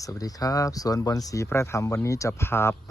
สวัสดีครับสวนบอลสีพระธรรมวันนี้จะพาไป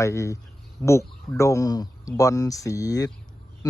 บุกดงบอลสี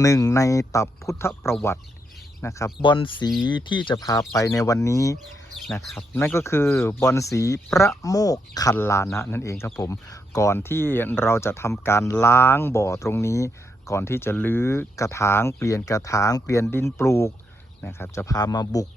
หนึ่งในตับพุทธประวัตินะครับบอลสีที่จะพาไปในวันนี้นะครับนั่นก็คือบอลสีพระโมกขันลานะนั่นเองครับผม ก่อนที่เราจะทำการล้างบ่อตรงนี้ ก่อนที่จะลื้อกระถางเปลี่ยนกระถางเปลี่ยนดินปลูกนะครับจะพามาบุก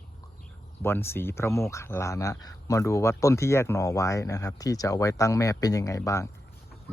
บอลสีพระโมกขันลานะ มาดูว่าต้นที่แยกหน่อไว้นะครับ ที่จะเอาไว้ตั้งแม่เป็นยังไงบ้าง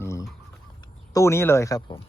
นี่ตู้นี้เลยครับผม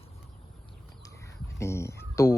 นี่ตู้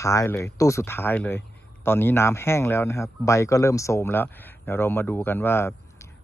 ท้ายเลย ตู้สุดท้ายเลย ตอนนี้น้ำแห้งแล้วนะครับ ใบก็เริ่มโทรมแล้ว เดี๋ยวเรามาดูกันว่า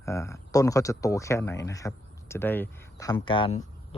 อ่าต้นเขาจะโตแค่ไหนนะครับ จะได้ทำการ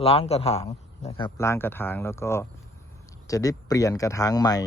ล้างกระถางนะครับล้างกระถางแล้วก็จะได้เปลี่ยนกระถางใหม่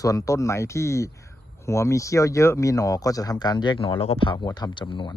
ส่วนต้นไหนที่ หัวมีเขี้ยวเยอะมีหนอก็จะทำการแยกหนอแล้วก็ผ่าหัวทำจำนวน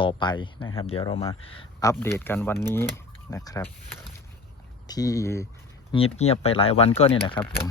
ต่อไปนะครับ เดี๋ยวเรามาอัปเดตกันวันนี้นะครับ ที่เงียบเงียบไปหลายวันก็เนี่ยนะครับผม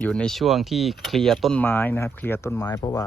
อยู่ในช่วงที่เคลียร์ต้นไม้นะครับ เคลียร์ต้นไม้เพราะว่า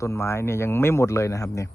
ต้นไม้เนี่ยยังไม่หมดเลยนะครับเนี่ย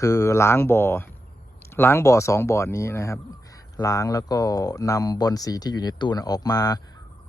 คือล้างบ่อ ล้างบ่อสองบ่อนี้นะครับ ล้างแล้วก็นำบอลสีที่อยู่ในตู้นะออกมา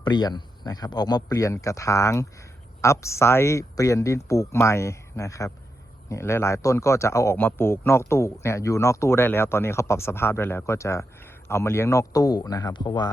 เปลี่ยนนะครับ ออกมาเปลี่ยนกระถาง อัพไซต์เปลี่ยนดินปลูกใหม่นะครับเนี่ยหลายๆต้นก็จะเอาออกมาปลูกนอกตู้เนี่ยอยู่นอกตู้ได้แล้ว ตอนนี้เขาปรับสภาพได้แล้ว ก็จะเอามาเลี้ยงนอกตู้นะครับ เพราะว่า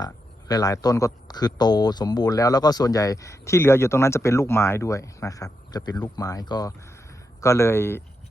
หลายๆ ต้นก็คือโตสมบูรณ์แล้วแล้วก็ส่วนใหญ่ที่เหลืออยู่ตรงนั้นจะเป็นลูกไม้ด้วยนะครับ จะเป็นลูกไม้ก็ก็เลย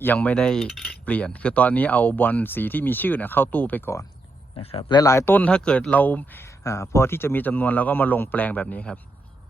ยังไม่ได้เปลี่ยน คือตอนนี้เอาบอลสีที่มีชื่อเนี่ยเข้าตู้ไปก่อนนะครับหลายๆต้นถ้าเกิดเราอาพอที่จะมีจำนวนเราก็มาลงแปลงแบบนี้ครับ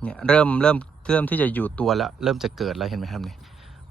เนี่ยเริ่มเริ่มเริ่มที่จะอยู่ตัวแล้ว เริ่มจะเกิดแล้วเห็นไหมครับเนี่ย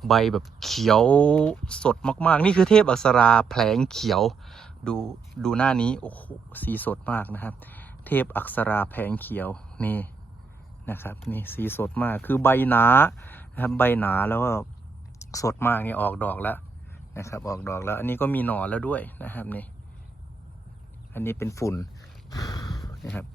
ใบแบบเขียวสดมากๆ นี่คือเทพอักษราแผลงเขียวดูดูหน้านี้โอ้โหสีสดมากนะครับ เทพอักษราแผลงเขียวนี่นะครับนี่สีสดมากคือใบหนานะครับใบหนาแล้วก็สดมากนี่ออกดอกแล้วนะครับ ออกดอกแล้ว อันนี้ก็มีหน่อแล้วด้วยนะครับนี่ อันนี้เป็นฝุ่นนะครับ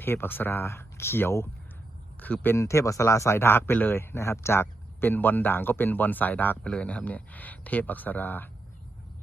เทพอักษราเขียว คือเป็นเทพอักษราสายดาร์กไปเลยนะครับ จากเป็นบอลด่างก็เป็นบอลสายดาร์กไปเลยนะครับเนี่ยเทพอักษรา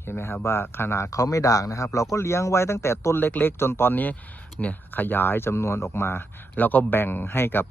เห็นไหมครับว่าขนาดเขาไม่ด่างนะครับ เราก็เลี้ยงไว้ตั้งแต่ต้นเล็ก ๆ จนตอนนี้เนี่ยขยายจำนวนออกมา แล้วก็แบ่งให้กับ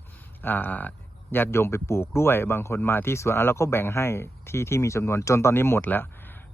ญาติโยมไปปลูกด้วย บางคนมาที่สวนอะเราก็แบ่งให้ที่ที่มีจำนวนจนตอนนี้หมดแล้ว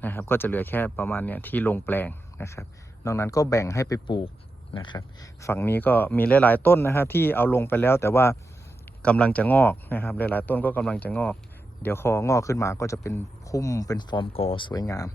นะครับ ก็จะเหลือแค่ประมาณเนี่ยที่ลงแปลงนะครับนอกนั้นก็แบ่งให้ไปปลูกนะครับ ฝั่งนี้ก็มีหลาย ๆ ต้นนะครับที่เอาลงไปแล้วแต่ว่า กำลังจะงอกนะครับ หลายๆต้นก็กำลังจะงอก เดี๋ยวคองอกขึ้นมาก็จะเป็นพุ่มเป็นฟอร์มกอสวยงาม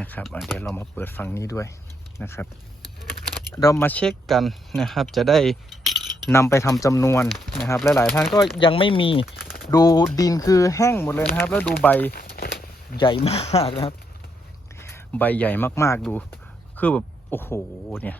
นะครับเดี๋ยวเรามาเปิดฝั่งนี้ด้วยนะครับ เรามาเช็คกันนะครับจะได้นำไปทำจำนวนนะครับ หลายๆท่านก็ยังไม่มีดูดินคือแห้งหมดเลยนะครับ แล้วดูใบใหญ่มากนะครับ ใบใหญ่มากๆดู คือแบบโอ้โหเนี่ย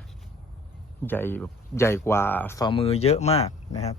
ใหญ่แบบใหญ่กว่าฝ่ามือเยอะมากนะครับ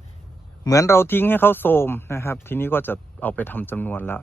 เหมือนเราทิ้งให้เขาโทมนะครับ ทีนี้ก็จะเอาไปทำจำนวนล้ว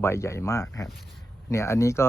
ใบใหญ่มากครับ เนี่ยอันนี้ก็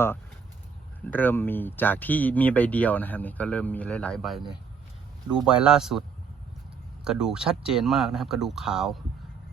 เริ่มมีจากที่มีใบเดียวนะครับนี่ก็เริ่มมีหลาย ๆ ใบเนี่ยดูใบล่าสุด กระดูกชัดเจนมากนะครับ กระดูกขาว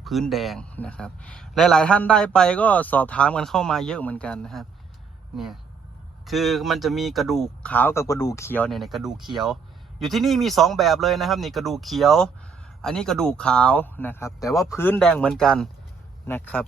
พื้นแดงนะครับ หลาย ๆ ท่านได้ไปก็สอบถามกันเข้ามาเยอะเหมือนกันนะครับ เนี่ยคือมันจะมีกระดูกขาวกับกระดูกเขียวเนี่ยกระดูกเขียว อยู่ที่นี่มีสองแบบเลยนะครับ นี่กระดูกเขียว อันนี้กระดูกขาวนะครับ แต่ว่าพื้นแดงเหมือนกันนะครับ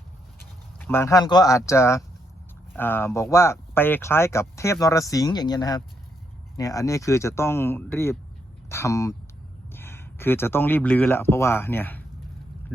บางท่านก็อาจจะอาบอกว่าไปคล้ายกับเทพนรสิงห์อย่างเงี้ยนะครับเนี่ยอันนี้คือจะต้องรีบทำคือจะต้องรีบลื้อล้วเพราะว่าเนี่ย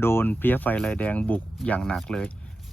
โดนเพี้ยไฟลายแดงบุกอย่างหนักเลย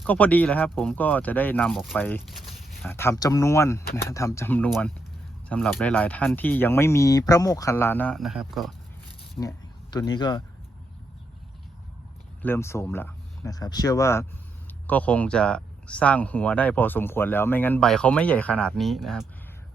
ก็พอดีแหล้วครับ ผมก็จะได้นำออกไปอ่าทำจำนวนนะทำจำนวนสำหรับหลาย ๆ ท่านที่ยังไม่มีพระโมคคัลลานะนะครับ ก็เนี่ยตัวนี้ก็ เริ่มโทรมแล้วนะครับ เชื่อว่าก็คงจะสร้างหัวได้พอสมควรแล้ว ไม่งั้นใบเขาไม่ใหญ่ขนาดนี้นะครับ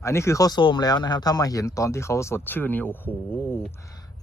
อันนี้คือเขาโทรมแล้วนะครับ ถ้ามาเห็นตอนที่เขาสดชื่นนี้โอ้โห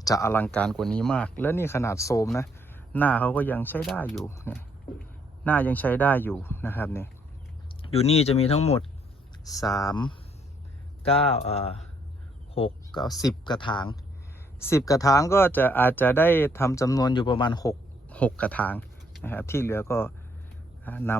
จะอลังการกว่านี้มาก แล้วนี่ขนาดโทมนะ หน้าเขาก็ยังใช้ได้อยู่เนี่ยหน้ายังใช้ได้อยู่นะครับเนี่ยอยู่นี่จะมีทั้งหมดสามเก้าเอ่อหกเก้าสิบกระถางสิบกระถางก็จะอาจจะได้ทำจำนวนอยู่ประมาณหก หกกระถางนะครับ ที่เหลือก็อ่าน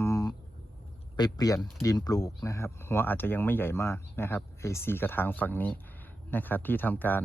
ำไปเปลี่ยนดินปลูกนะครับ หัวอาจจะยังไม่ใหญ่มากนะครับไอซีกระถางฝั่งนี้นะครับ ที่ทำการ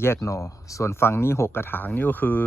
แยกหน่อ ส่วนฝั่งนี้หกกระถางนี่ก็คือ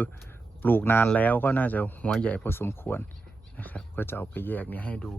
ปลูกนานแล้วก็น่าจะหัวใหญ่พอสมควรนะครับ ก็จะเอาไปแยกนี้ให้ดู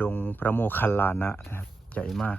ดงพระโมคคัลลานะนะครับใหญ่มาก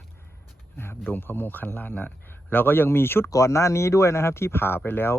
นะครับดงพระโมคคัลลานะแล้วก็ยังมีชุดก่อนหน้านี้ด้วยนะครับที่ผ่าไปแล้ว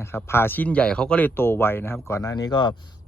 นะครับผ่าชิ้นใหญ่เขาก็เลยโตไวนะครับ ก่อนหน้านี้ก็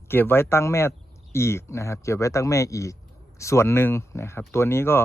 เก็บไว้ตั้งแม่อีกนะครับ เก็บไว้ตั้งแม่อีกส่วนหนึ่งนะครับ ตัวนี้ก็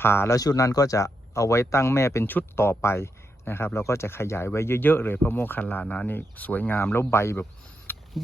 ผ่าแล้วชุดนั้นก็จะเอาไว้ตั้งแม่เป็นชุดต่อไปนะครับแล้วก็จะขยายไว้เยอะๆเลยพระโมคคัลลานะนี่สวยงามแล้วใบแบบ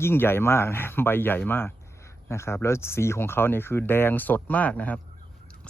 ยิ่งใหญ่มากใบใหญ่มากนะครับ แล้วสีของเขาเนี่ยคือแดงสดมากนะครับ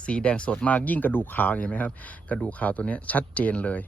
สีแดงสดมากยิ่งกระดูกขาวเห็นไหมครับ กระดูกขาวตัวนี้ชัดเจนเลย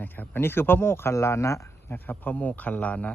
นะครับ อันนี้คือพระโมคคัลลานะ นะครับพระโมคคัลลานะ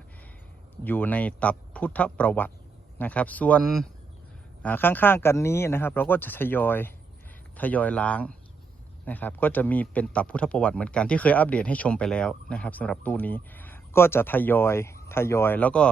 อยู่ในตับพุทธประวัตินะครับ ส่วนข้างๆกันนี้นะครับ เราก็จะทยอยทยอยล้างนะครับ ก็จะมีเป็นตับพุทธประวัติเหมือนกันที่เคยอัปเดตให้ชมไปแล้วนะครับสำหรับตู้นี้ก็จะทยอยทยอย แล้วก็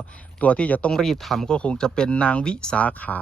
ตัวที่จะต้องรีบทำก็คงจะเป็นนางวิสาขา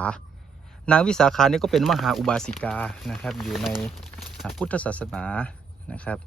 นางวิสาขานี่ก็เป็นมหาอุบาสิกานะครับ อยู่ในพุทธศาสนานะครับ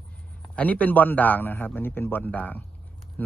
อันนี้เป็นบอลด่างนะครับ อันนี้เป็นบอลด่าง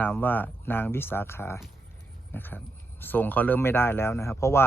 นามว่านางวิสาขานะครับทรงเขาเริ่มไม่ได้แล้วนะครับ เพราะว่า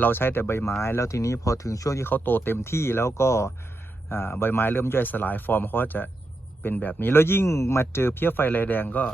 เราใช้แต่ใบไม้ แล้วทีนี้พอถึงช่วงที่เขาโตเต็มที่แล้วก็ใบไม้เริ่มย่อยสลายฟอร์มเขาจะเป็นแบบนี้แล้วยิ่งมาเจอเพี้ยไฟลายแดงก็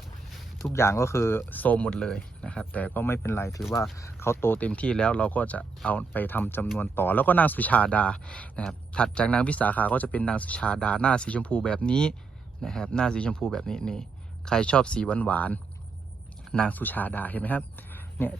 ทุกอย่างก็คือโซมหมดเลยนะครับ แต่ก็ไม่เป็นไรถือว่าเขาโตเต็มที่แล้วเราก็จะเอาไปทำจำนวนต่อ แล้วก็นางสุชาดานะครับถัดจากนางวิสาขาก็จะเป็นนางสุชาดาหน้าสีชมพูแบบนี้นะครับ หน้าสีชมพูแบบนี้นี่ ใครชอบสีหวานๆนางสุชาดาเห็นไหมครับ เนี่ย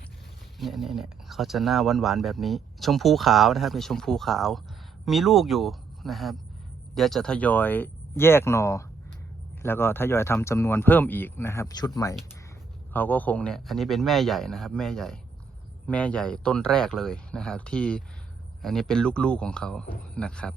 เนี่ยเนี่ยเนี่ยเขาจะหน้าหวานหวานๆแบบนี้ ชมพูขาวนะครับในชมพูขาว มีลูกอยู่นะครับ เดี๋ยวจะทยอยแยกหนอ แล้วก็ทยอยทำจำนวนเพิ่มอีกนะครับ ชุดใหม่ เขาก็คงเนี่ย อันนี้เป็นแม่ใหญ่นะครับ แม่ใหญ่ แม่ใหญ่ต้นแรกเลยนะครับ ที่อันนี้เป็นลูกๆของเขานะครับ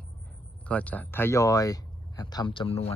ก็จะทยอยนะครับทำจำนวน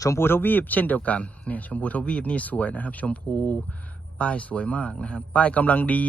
ชมพูทวีปเช่นเดียวกันเนี่ยชมพูทวีปนี่สวยนะครับ ชมพูป้ายสวยมากนะครับ ป้ายกำลังดี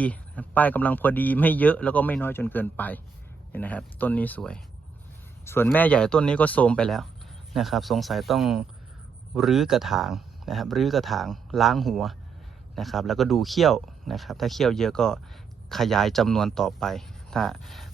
ป้ายกำลังพอดีไม่เยอะแล้วก็ไม่น้อยจนเกินไปเห็นนะครับ ต้นนี้สวย ส่วนแม่ใหญ่ต้นนี้ก็โทมไปแล้วนะครับ สงสัยต้องรื้อกระถางนะครับรื้อกระถางล้างหัวนะครับ แล้วก็ดูเขี้ยวนะครับ ถ้าเขี้ยวเยอะก็ขยายจำนวนต่อไป ถ้า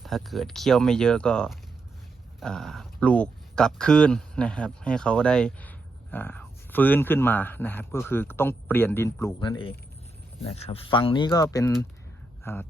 ถ้าเกิดเขี้ยวไม่เยอะก็ปลูกกลับคืนนะครับ ให้เขาได้ ฟื้นขึ้นมานะครับ ก็คือต้องเปลี่ยนดินปลูกนั่นเองนะครับฝั่งนี้ก็เป็น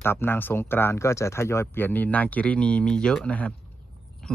ตับนางสงกรานก็จะทยอยเปลี่ยนนี่นางกิรินีมีเยอะนะครับ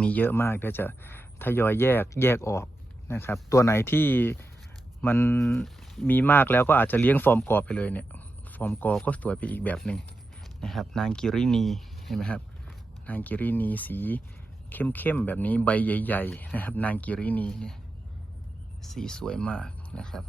มีเยอะมากเดี๋ยวจะทยอยแยกแยกออกนะครับ ตัวไหนที่มันมีมากแล้วก็อาจจะเลี้ยงฟอร์มกอไปเลยเนี่ยฟอร์มกอก็สวยไปอีกแบบหนึ่งนะครับ นางกิรินีเห็นไหมครับ นางกิรินีสีเข้มๆแบบนี้ใบใหญ่ ๆ นะครับ นางกิรินีเนี่ย สีสวยมากนะครับ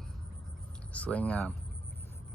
สวยงาม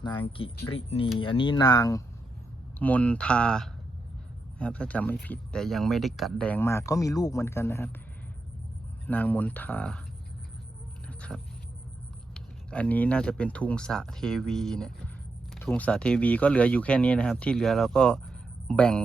นางกิรินีอันนี้นางมนทานะครับถ้าจำไม่ผิดแต่ยังไม่ได้กัดแดงมาก ก็มีลูกเหมือนกันนะครับ นางมนทานะครับ อันนี้น่าจะเป็นทุงสะเทวีเนี่ยทุงสะเทวีก็เหลืออยู่แค่นี้นะครับ ที่เหลือเราก็แบ่ง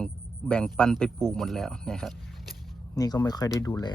แบ่งปันไปปลูกหมดแล้วเนี่ยครับ นี่ก็ไม่ค่อยได้ดูแล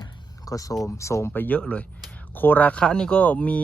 ก็โซมโซมไปเยอะเลย โคราคะนี่ก็มี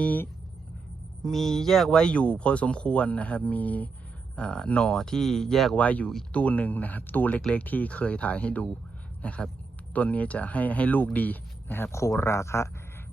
มีแยกไว้อยู่พอสมควรนะครับ มีหน่อที่แยกไว้อยู่อีกตู้หนึ่งนะครับ ตู้เล็กๆ ที่เคยถ่ายให้ดูนะครับต้นนี้จะให้ให้ลูกดีนะครับ โคราคะ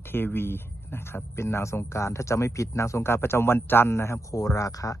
เทวีนะครับ เป็นนางสงการถ้าจะไม่ผิดนางสงการประจำวันจันทร์นะครับ โคราคะ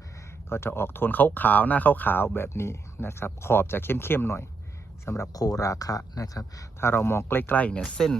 ก็จะออกโทนขาวๆหน้าขาวๆแบบนี้นะครับ ขอบจะเข้มๆหน่อยสำหรับโคราคะนะครับ ถ้าเรามองใกล้ๆเนี่ยเส้น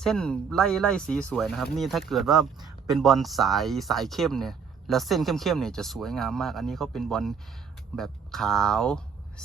เส้นไล่ไล่สีสวยนะครับ นี่ถ้าเกิดว่าเป็นบอลสายสายเข้มเนี่ย แล้วเส้นเข้มๆเนี่ยจะสวยงามมาก อันนี้เขาเป็นบอลแบบขาว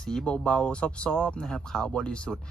สีเบาๆซอฟๆนะครับ ขาวบริสุทธิ์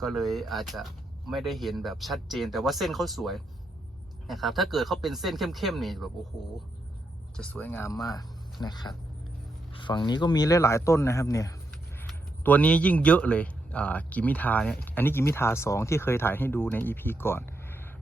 ก็เลยอาจจะไม่ได้เห็นแบบชัดเจน แต่ว่าเส้นเขาสวยนะครับ ถ้าเกิดเขาเป็นเส้นเข้มๆเนี่ยแบบโอ้โหจะสวยงามมากนะครับ ฝั่งนี้ก็มีหลายๆต้นนะครับเนี่ย ตัวนี้ยิ่งเยอะเลย กิมิทาเนี่ย อันนี้กิมิทาสองที่เคยถ่ายให้ดูใน EP ก่อน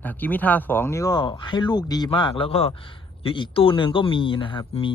นะกิมิทาสองนี่ก็ให้ลูกดีมาก แล้วก็อยู่อีกตู้หนึ่งก็มีนะครับ มี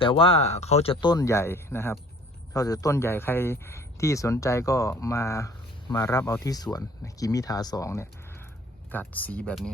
แต่ว่าเขาจะต้นใหญ่นะครับ เขาจะต้นใหญ่ใครที่สนใจก็มามารับเอาที่สวนกิมิทาสองเนี่ย กัดสีแบบนี้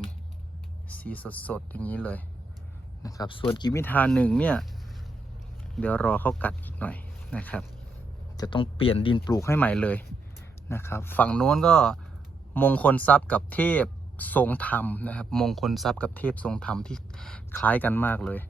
สีสดๆอย่างนี้เลยนะครับ ส่วนกิมิทาหนึ่งเนี่ย เดี๋ยวรอเขากัดอีกหน่อยนะครับ จะต้องเปลี่ยนดินปลูกให้ใหม่เลยนะครับฝั่งโน้นก็มงคลทรัพย์กับเทพทรงธรรมนะครับ มงคลทรัพย์กับเทพทรงธรรมที่คล้ายกันมากเลย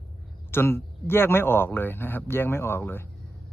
จนแยกไม่ออกเลยนะครับ แยกไม่ออกเลย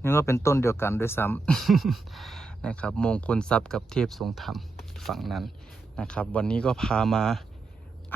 นี่ก็เป็นต้นเดียวกันด้วยซ้ำนะครับ มงคลทรัพย์กับเทพทรงธรรมฝั่งนั้นนะครับ วันนี้ก็พามา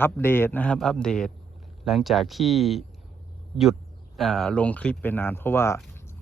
อัปเดตนะครับ อัปเดต หลังจากที่หยุดลงคลิปไปนาน เพราะว่า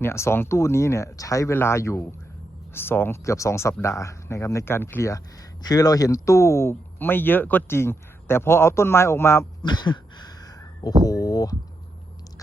เนี่ยสองตู้นี้เนี่ยใช้เวลาอยู่สองเกือบสองสัปดาห์นะครับในการเคลียร์ คือเราเห็นตู้ไม่เยอะก็จริง แต่พอเอาต้นไม้ออกมา โอ้โห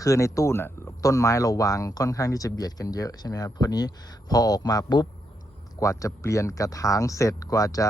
คือในตู้น่ะต้นไม้เราวางค่อนข้างที่จะเบียดกันเยอะใช่ไหมครับพอนี้พอออกมาปุ๊บกว่าจะเปลี่ยนกระถางเสร็จกว่าจะ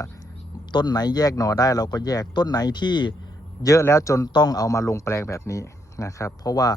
ต้นไหนแยกหน่อได้เราก็แยกต้นไหนที่เยอะแล้วจนต้องเอามาลงแปลงแบบนี้นะครับ เพราะว่า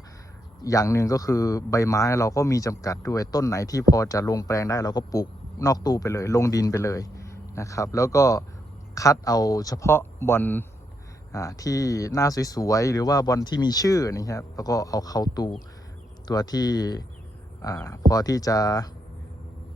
อย่างหนึ่งก็คือใบไม้เราก็มีจำกัดด้วยต้นไหนที่พอจะลงแปลงได้เราก็ปลูกนอกตู้ไปเลย ลงดินไปเลยนะครับ แล้วก็คัดเอาเฉพาะบอลที่หน้าสวยๆหรือว่าบอลที่มีชื่อนะครับแล้วก็เอาเข้าตู้ตัวที่อพอที่จะ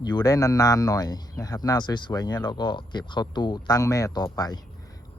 อยู่ได้นานๆหน่อยนะครับ หน้าสวยๆเงี้ยเราก็เก็บเข้าตู้ตั้งแม่ต่อไป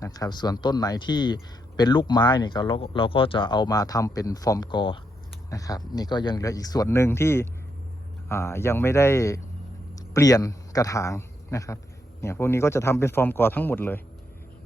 นะครับ ส่วนต้นไหนที่เป็นลูกไม้เนี่ยก็เราเราก็จะเอามาทำเป็นฟอร์มกอ นะครับ นี่ก็ยังเหลืออีกส่วนหนึ่งที่ยังไม่ได้เปลี่ยนกระถางนะครับเนี่ยพวกนี้ก็จะทำเป็นฟอร์มกอทั้งหมดเลย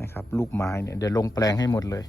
นะครับ ลูกไม้เนี่ยเดี๋ยวลงแปลงให้หมดเลย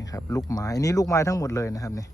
นะครับลูกไม้อันนี่ลูกไม้ทั้งหมดเลยนะครับเนี่ย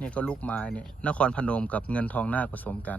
นี่ก็ลูกไม้เนี่ยนครพนมกับเงินทองหน้าคผสมกัน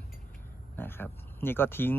นะครับ นี่ก็ทิ้ง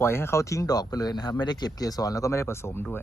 ปล่อยให้เขาทิ้งดอกไปเลยนะครับ ไม่ได้เก็บเกสรแล้วก็ไม่ได้ผสมด้วย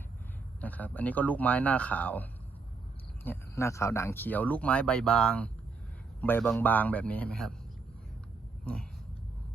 นะครับ อันนี้ก็ลูกไม้หน้าขาวเนี่ยหน้าขาวด่างเขียว ลูกไม้ใบบาง ใบบางๆแบบนี้เห็นไหมครับนี่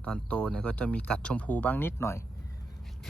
ตอนโตเนี่ยก็จะมีกัดชมพูบ้างนิดหน่อย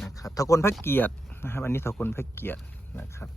นะครับตะกนพระเกียรตินะครับอันนี้ตะกนพระเกียรตินะครับ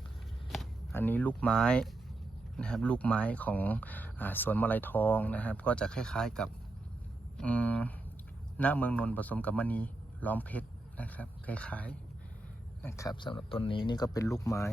อันนี้ลูกไม้นะครับลูกไม้ของอสวนมะลายทองนะครับ ก็จะคล้ายๆกับอืมณเมืองนนท์ผสมกับมณีล้อมเพชรนะครับ คล้ายๆนะครับสำหรับต้นนี้นี่ก็เป็นลูกไม้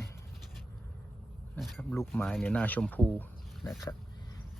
นะครับ ลูกไม้เนี่ยหน้าชมพูนะครับ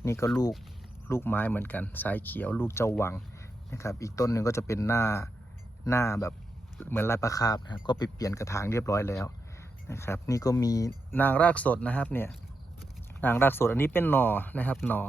นี่ก็ลูก ลูกไม้เหมือนกันสายเขียวลูกเจ้าวังนะครับ อีกต้นหนึ่งก็จะเป็นหน้าหน้าแบบเหมือนลายประคาบนะครับก็ไปเปลี่ยนกระถางเรียบร้อยแล้วนะครับ นี่ก็มีนางรากสดนะครับเนี่ยนางรากสดอันนี้เป็นหนอนะครับหนอ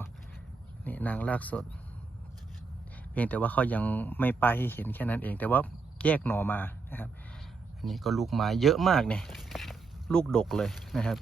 นี่นางรากสด เพียงแต่ว่าเขายังไม่ไปให้เห็นแค่นั้นเอง แต่ว่าแยกหนอมานะครับ อันนี้ก็ลูกไม้เยอะมากเนี่ยลูกดกเลยนะครับ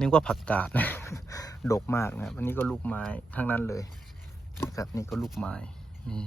นึกว่าผักกาด ดกมากนะครับอันนี้ก็ลูกไม้ทั้งนั้นเลย นะครับนี่ก็ลูกไม้นี่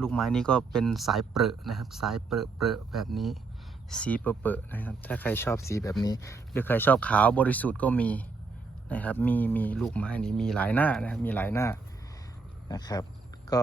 ลูกไม้นี่ก็เป็นสายเปรอะนะครับ สายเปรอะเปรอะแบบนี้สีเปรอะเปรอะนะครับ ถ้าใครชอบสีแบบนี้ หรือใครชอบขาวบริสุทธิ์ก็มีนะครับมีมีลูกไม้นี้มีหลายหน้านะครับมีหลายหน้านะครับ ก็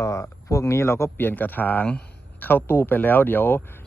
พวกนี้เราก็เปลี่ยนกระถางเข้าตู้ไปแล้ว เดี๋ยว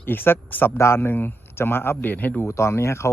อีกสักสัปดาห์หนึ่งจะมาอัปเดตให้ดูตอนนี้เขา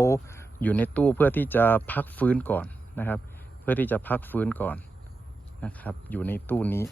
อยู่ในตู้เพื่อที่จะพักฟื้นก่อนนะครับ เพื่อที่จะพักฟื้นก่อน นะครับ อยู่ในตู้นี้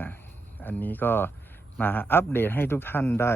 นะอันนี้ก็มาอัปเดตให้ทุกท่านได้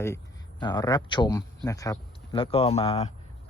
รับชมนะครับ แล้วก็มา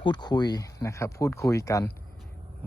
พูดคุยนะครับ พูดคุยกัน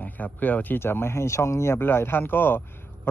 นะครับ เพื่อที่จะไม่ให้ช่องเงียบหลายท่านก็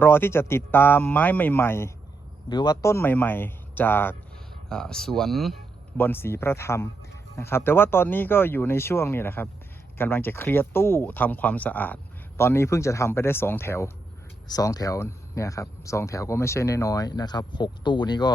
รอที่จะติดตามไม้ใหม่ ๆ หรือว่าต้นใหม่ ๆ จากสวนบอนสีพระธรรมนะครับ แต่ว่าตอนนี้ก็อยู่ในช่วงนี้แหละครับกำลังจะเคลียร์ตู้ทำความสะอาด ตอนนี้เพิ่งจะทำไปได้ 2 แถว 2แถวเนี่ยครับสองแถวก็ไม่ใช่น้อยๆนะครับหกตู้นี้ก็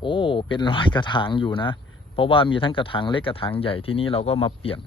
โอ้เป็นร้อยกระถางอยู่นะ เพราะว่ามีทั้งกระถางเล็กกระถางใหญ่ที่นี่เราก็มาเปลี่ยน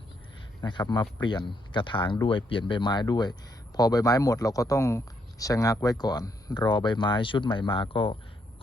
นะครับ มาเปลี่ยนกระถางด้วยเปลี่ยนใบไม้ด้วย พอใบไม้หมดเราก็ต้องชะงักไว้ก่อน รอใบไม้ชุดใหม่มาก็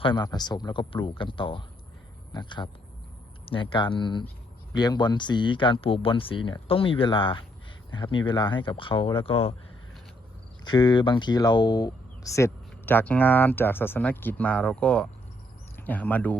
ค่อยมาผสมแล้วก็ปลูกกันต่อนะครับในการเลี้ยงบอนสีการปลูกบอนสีเนี่ยต้องมีเวลานะครับมีเวลาให้กับเขาแล้วก็ คือบางทีเราเสร็จจากงานจากศาสนกิจมาเราก็มาดู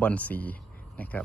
บอนสีนะครับ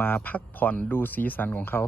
มาพักผ่อนดูสีสันของเขา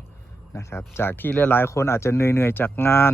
นะครับ จากที่หลายๆคนอาจจะเหนื่อยๆจากงาน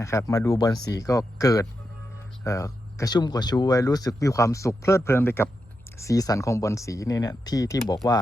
นะครับ มาดูบอลสีก็เกิดกระชุ่มกระชวยรู้สึกมีความสุขเพลิดเพลินไปกับสีสันของบอลสีเนี่ยเนี่ยที่ที่บอกว่า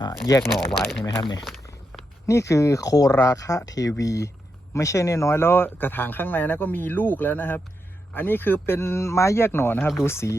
อ่าแยกหน่อไว้เห็นไหมครับเนี่ยนี่คือโคราคะเทวี ไม่ใช่น้อยแล้วกระถางข้างในนะก็มีลูกแล้วนะครับ อันนี้คือเป็นไม้แยกหน่อนะครับ ดูสี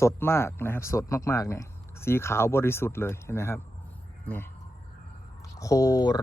สดมากนะครับ สดมากๆเนี่ย สีขาวบริสุทธิ์เลยเห็นไหมครับเนี่ยโค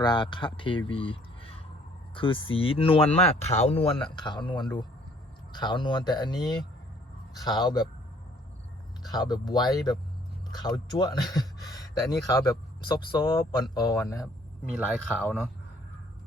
ราคะเทวี คือสีนวลมากขาวนวลอะขาวนวลดู ขาวนวลแต่อันนี้ขาวแบบขาวแบบไว้แบบขาวจั่วนะแต่อันนี้ขาวแบบซบๆอ่อนๆนะครับ มีหลายขาวเนาะ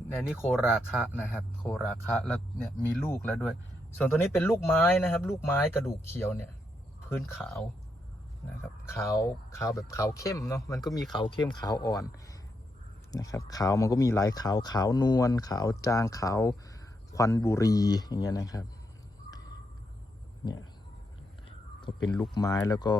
เนี่ยนี่โคราคะนะครับ โคราคะแล้วเนี่ยมีลูกแล้วด้วย ส่วนตัวนี้เป็นลูกไม้นะครับ ลูกไม้กระดูกเขียวเนี่ย พื้นขาวนะครับขาวขาวแบบขาวเข้มเนาะมันก็มีขาวเข้มขาวอ่อนนะครับขาวมันก็มีหลายขาวขาวนวลขาวจางขาวควันบุรีอย่างเงี้ยนะครับเนี่ยก็เป็นลูกไม้แล้วก็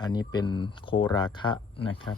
อันนี้เป็นโคราคะนะครับ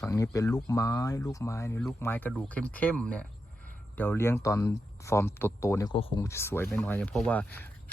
ฝั่งนี้เป็นลูกไม้ลูกไม้นี่ลูกไม้กระดูกเข้มๆเนี่ย เดี๋ยวเลี้ยงตอนฟอร์มโตๆเนี่ยก็คงสวยไปหน่อยเพราะว่า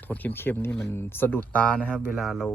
โทนเข้มๆนี่มันสะดุดตานะครับ เวลาเรา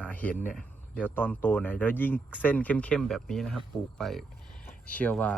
าเห็นเนี่ย เดี๋ยวตอนโตเนี่ยแล้วยิ่งเส้นเข้มๆแบบนี้นะครับ ปลูกไปเชื่อว่า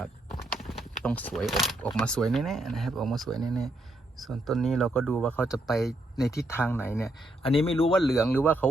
ต้องสวยออกออกมาสวยแน่ๆนะครับ ออกมาสวยแน่ๆส่วนต้นนี้เราก็ดูว่าเขาจะไปในทิศทางไหนเนี่ย อันนี้ไม่รู้ว่าเหลืองหรือว่าเขา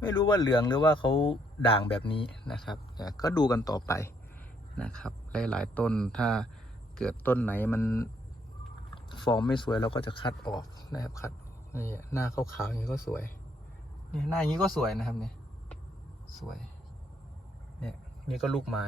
ไม่รู้ว่าเหลืองหรือว่าเขาด่างแบบนี้นะครับแต่ก็ดูกันต่อไปนะครับ หลายๆต้นถ้าเกิดต้นไหนมันฟอร์มไม่สวยเราก็จะคัดออกนะครับคัดนี่หน้าขาวๆอย่างนี้ก็สวยนี่หน้าอย่างนี้ก็สวยนะครับเนี่ยสวยเนี่ยนี่ก็ลูกไม้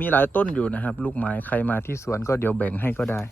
มีหลายต้นอยู่นะครับ ลูกไม้ใครมาที่สวนก็เดี๋ยวแบ่งให้ก็ได้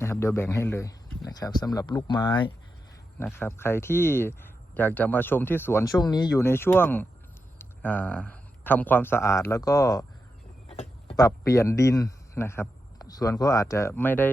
นะครับ เดี๋ยวแบ่งให้เลยนะครับสำหรับลูกไม้นะครับ ใครที่ อยากจะมาชมที่สวนช่วงนี้อยู่ในช่วงทำความสะอาดแล้วก็ปรับเปลี่ยนดินนะครับ สวนก็อาจจะไม่ได้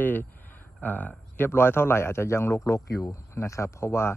เรียบร้อยเท่าไหร่อาจจะยังรกๆอยู่นะครับ เพราะว่า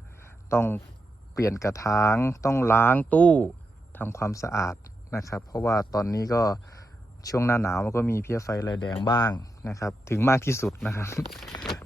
ต้องเปลี่ยนกระถางต้องล้างตู้ทำความสะอาดนะครับ เพราะว่าตอนนี้ก็ช่วงหน้าหนาวมันก็มีเพี้ยไฟลายแดงบ้างนะครับ ถึงมากที่สุดนะครับ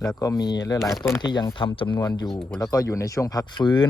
แล้วก็มีหลายๆต้นที่ยังทำจำนวนอยู่ แล้วก็อยู่ในช่วงพักฟื้น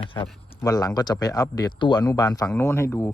นะครับวันหลังก็จะไปอัปเดตตู้อนุบาลฝั่งโน้นให้ดู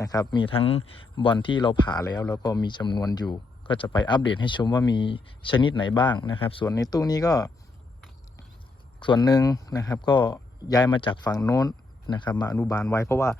นะครับมีทั้งบอลที่เราผ่าแล้ว แล้วก็มีจำนวนอยู่ ก็จะไปอัปเดตให้ชมว่ามีชนิดไหนบ้างนะครับ ส่วนในตู้นี้ก็ ส่วนหนึ่งนะครับก็ย้ายมาจากฝั่งโน้นนะครับ มาอนุบาลไว้เพราะว่า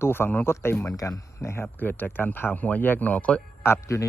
ตู้ฝั่งโน้นก็เต็มเหมือนกันนะครับ เกิดจากการผ่าหัวแยกหนอก็อัดอยู่ใน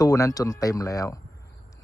ตู้นั้นจนเต็มแล้ว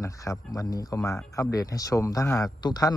นะครับ วันนี้ก็มาอัปเดตให้ชม ถ้าหากทุกท่าน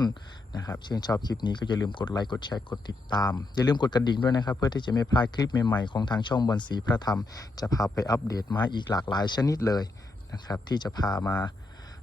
นะครับชื่นชอบคลิปนี้ก็อย่าลืมกดไลค์กดแชร์กดติดตาม อย่าลืมกดกระดิ่งด้วยนะครับ เพื่อที่จะไม่พลาดคลิปใหม่ๆของทางช่องบอลสีพระธรรม จะพาไปอัปเดตมาอีกหลากหลายชนิดเลยนะครับ ที่จะพามา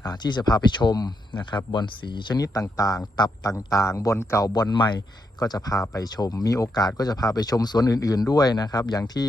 อ่าที่จะพาไปชมนะครับบอลสีชนิดต่างๆ ตับต่างๆ บอลเก่าบอลใหม่ก็จะพาไปชม มีโอกาสก็จะพาไปชมสวนอื่นๆด้วยนะครับ อย่างที่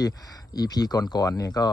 EP ก่อนๆเนี่ยก็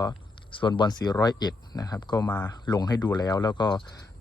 ส่วนบอลสีร้อยเอ็ดนะครับ ก็มาลงให้ดูแล้ว แล้วก็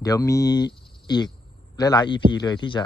เดี๋ยวมีอีกหลายๆ EP เลยที่จะ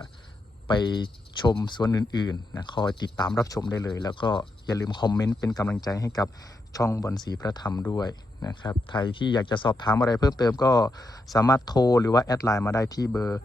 ไปชมสวนอื่นๆนะคอยติดตามรับชมได้เลย แล้วก็อย่าลืมคอมเมนต์เป็นกำลังใจให้กับช่องบอลสีพระธรรมด้วยนะครับใครที่อยากจะสอบถามอะไรเพิ่มเติมก็สามารถโทรหรือว่าแอดไลน์มาได้ที่เบอร์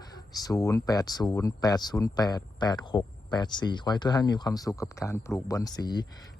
0808088684 ขอให้ทุกท่านมีความสุขกับการปลูกบอนสี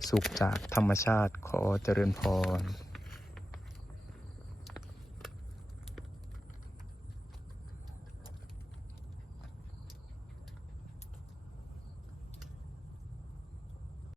สุขจากธรรมชาติขอเจริญพร